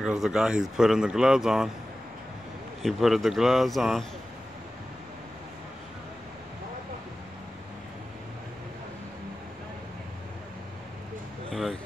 There goes the guy. He's putting the gloves on. He put the gloves on. Look,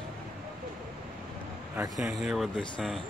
I can't hear what they're saying.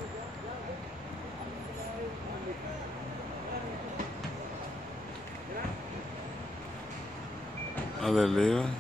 Are they leaving?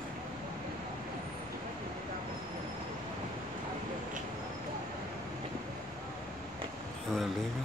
They leaving?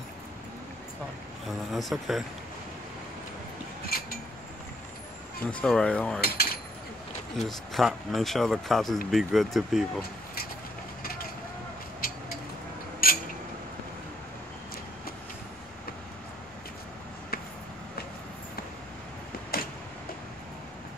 Uh, that's okay. It's alright, don't worry. Just cop, make sure the cops is be good to people.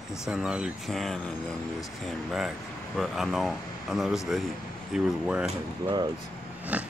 He said no you can and then just came back. But I know I noticed that he, he was wearing his gloves.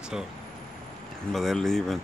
So but they're leaving.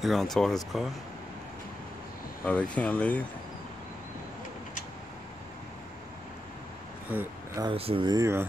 They're gonna tow his car? Oh they can't leave? But obviously leaving.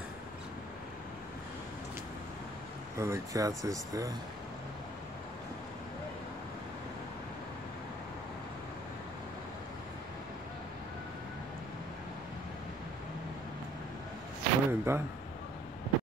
But the cats is there. Done?